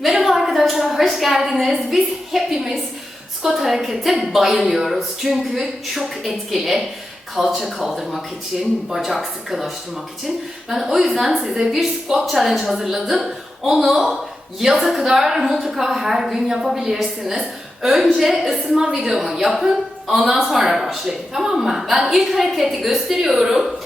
Merhaba arkadaşlar, hoş geldiniz. Biz hepimiz squat harekete bayılıyoruz. Çünkü çok etkili. Kalça kaldırmak için, bacak sıkılaştırmak için. Ben o yüzden size bir squat challenge hazırladım. Onu yaza kadar mutlaka her gün yapabilirsiniz. Önce ısınma videomu yapın, ondan sonra başlayın. Tamam mı? Ben ilk hareketi gösteriyorum.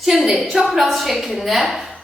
Şimdi çapraz şeklinde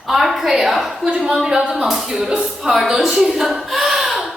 arkaya kocaman bir adım atıyoruz. Pardon şimdi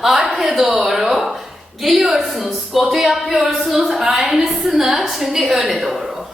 arkaya doğru geliyorsunuz. Squat'u yapıyorsunuz. Aynısını şimdi öne doğru.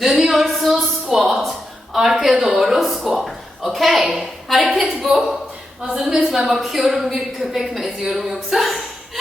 Dönüyorsunuz squat. Arkaya doğru squat. Okey. Hareket bu. Hazır mıyız? Ben bakıyorum bir köpek mi eziyorum yoksa?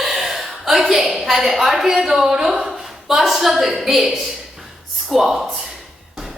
Okey. Hadi arkaya doğru başladık. Bir. Squat.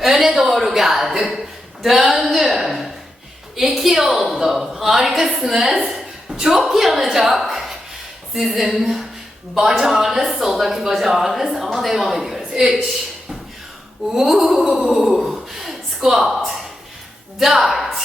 Öne doğru geldim. Döndüm. İki oldu. Harikasınız. Çok yanacak. Sizin bacağınız, soldaki bacağınız ama devam ediyoruz. Üç. Uuu. Squat. Dart.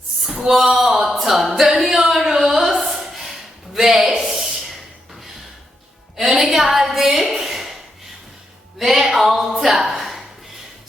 Squat'a dönüyoruz. Beş. Öne geldik. Ve altı.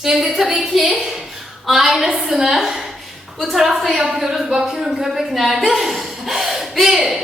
Şimdi tabii ki aynısını bu tarafta yapıyoruz. Bakıyorum köpek nerede? Bir.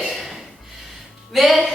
Ve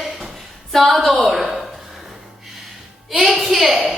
sağa doğru. İki.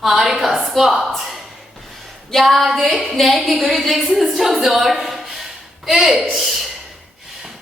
Harika. Squat. Geldik. Ne göreceksiniz çok zor. Üç.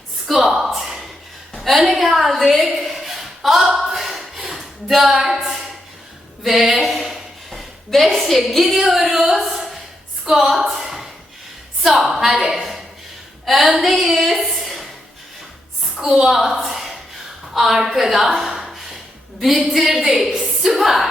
Squat. Öne geldik. Up. Dört. Ve beşe gidiyoruz. Squat. Son. Hadi. Öndeyiz. Squat. Arkada. Bitirdik. Süper.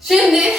Şimdi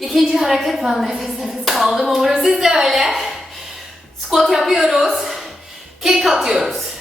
ikinci hareket ben nefes nefes kaldım. Umarım siz de öyle. Squat yapıyoruz. Kick atıyoruz.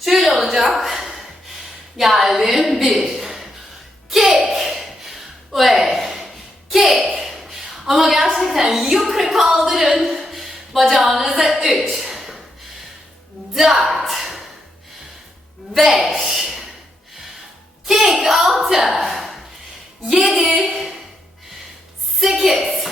Şöyle olacak. Geldim. Bir. Kick. Ve kick. Ama gerçekten yukarı kaldırın. Bacağınızı. Üç. Dört. Beş. Kick. Altı. Yedi. Sekiz.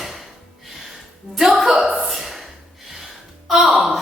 Dokuz. On.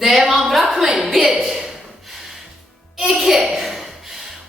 Devam bırakmayın. Bir. İki.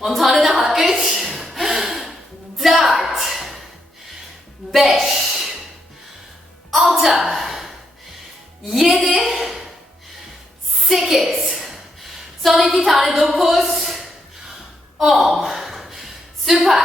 On tane daha. Üç. Dört. Beş. Altı. Yedi. Sekiz. Son iki tane. Dokuz. On. Süper.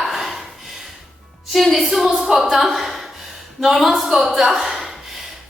Şimdi sumo squat'tan normal squat'ta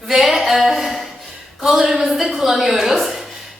ve e, kollarımızı da kullanıyoruz.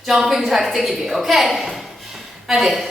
Jumping jack'te gibi, okey? Hadi.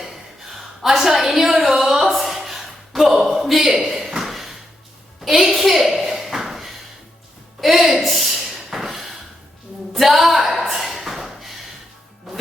Aşağı iniyoruz.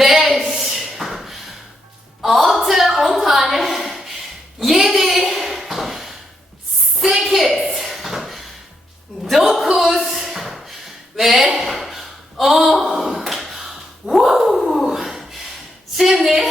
5 6 10 tane 7 8 9 ve 10 Woo! Şimdi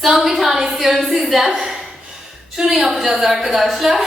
son bir tane istiyorum sizden. Şunu yapacağız arkadaşlar.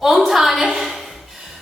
10 tane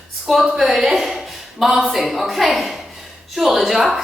squat böyle bouncing, okay? Şu olacak.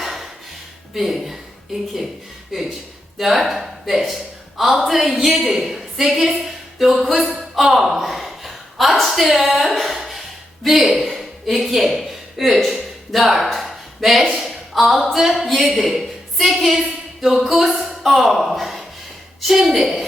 1, 2, 3, 4, 5, 6, 7, 8, 9, 10. Açtım. 1, 2, 3, 4, 5, 6, 7, 8, 9, 10. Şimdi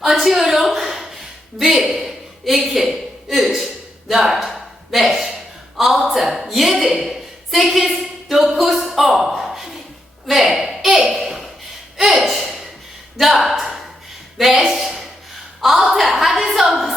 açıyorum. 1, 2, 3, 4, 5, 6, 7, 8, 9, 10. Ve 2, 3, 4, 5, 6, hadi son,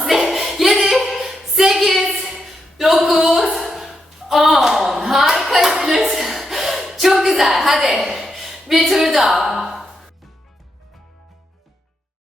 7, 8, 9, 10. Harikasınız. Çok güzel, hadi. Bir tur daha.